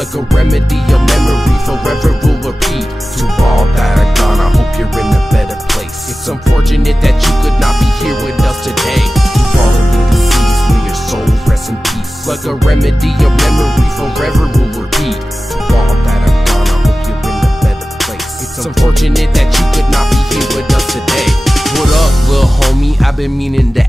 Like a remedy, your memory forever will repeat. To all that are gone, I hope you're in a better place. It's unfortunate that you could not be here with us today. To all of the deceased, may your souls rest in peace. Like a remedy, your memory forever will repeat. To all that are gone, I hope you're in a better place. It's unfortunate that you could not be here with us today. What up, little homie? I've been meaning to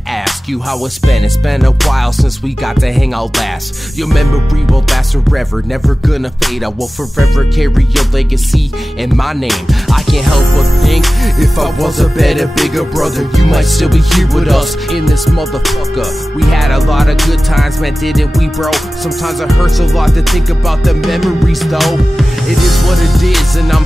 ask you how it's been. It's been a while since we got to hang out last. Your memory will last forever, never gonna fade. I will forever carry your legacy and my name. I can't help but think if I was a better, bigger brother, you might still be here with us in this motherfucker. We had a lot of good times, man, didn't we, bro? Sometimes it hurts a lot to think about the memories, though. It is what it is, and I'm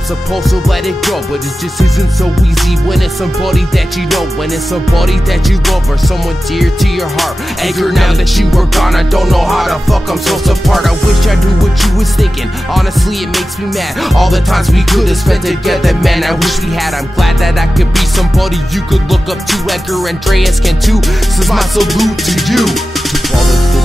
supposed to let it go. But it just isn't so easy when it's somebody that you know, when it's somebody that you love, or someone dear to your heart. Anger, now that you were gone, I don't know how the fuck I'm so to part. I wish I knew what you was thinking. Honestly, it makes me mad. All the times we could have spent together, man, I wish we had. I'm glad that I could be somebody you could look up to. Edgar Andreas can too. This is my salute to you. To all of the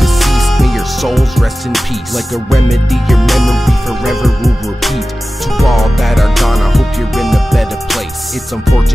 deceased, may your souls rest in peace. Like a remedy, your memory forever will repeat. To all that are gone, I hope you're in a better place. It's unfortunate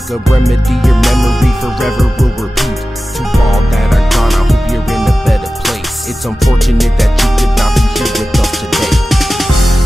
Like a remedy, your memory forever will repeat. To all that are gone, I hope you're in a better place. It's unfortunate that you could not be here with us today.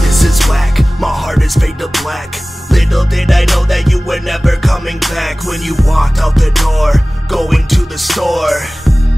This is whack, my heart is fade to black. Little did I know that you were never coming back when you walked out the door, going to the store.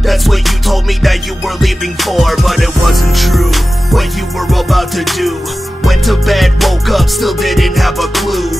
That's what you told me that you were leaving for, but it wasn't true. What you were about to do. Went to bed, woke up, still didn't have a clue.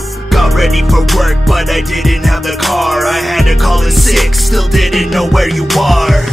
Ready for work, but I didn't have the car. I had to call in sick, still didn't know where you are.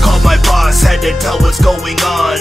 Called my boss, had to tell what's going on.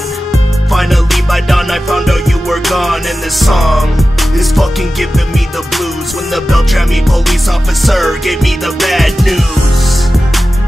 Finally, by dawn, I found out you were gone, and this song is fucking giving me the blues. When the Beltrami police officer gave me the bad news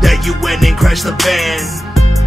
that you went and crashed the van.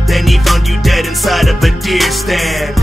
Then he found you dead inside of a deer stand.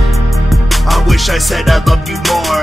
I wish I said I loved you more.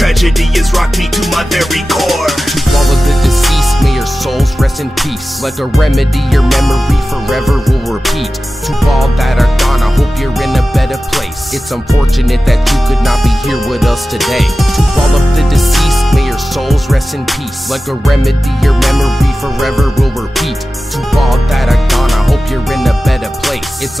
Tragedy has rocked me to my very core. To all of the deceased, may your souls rest in peace. Like a remedy, your memory forever will repeat. To all that are gone, I hope you're in a better place. It's unfortunate that you could not be here with us today. To all of the deceased, may your souls rest in peace. Like a remedy, your memory forever will repeat. To all that are gone, I hope you're in a better place. It's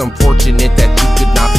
unfortunate that you could not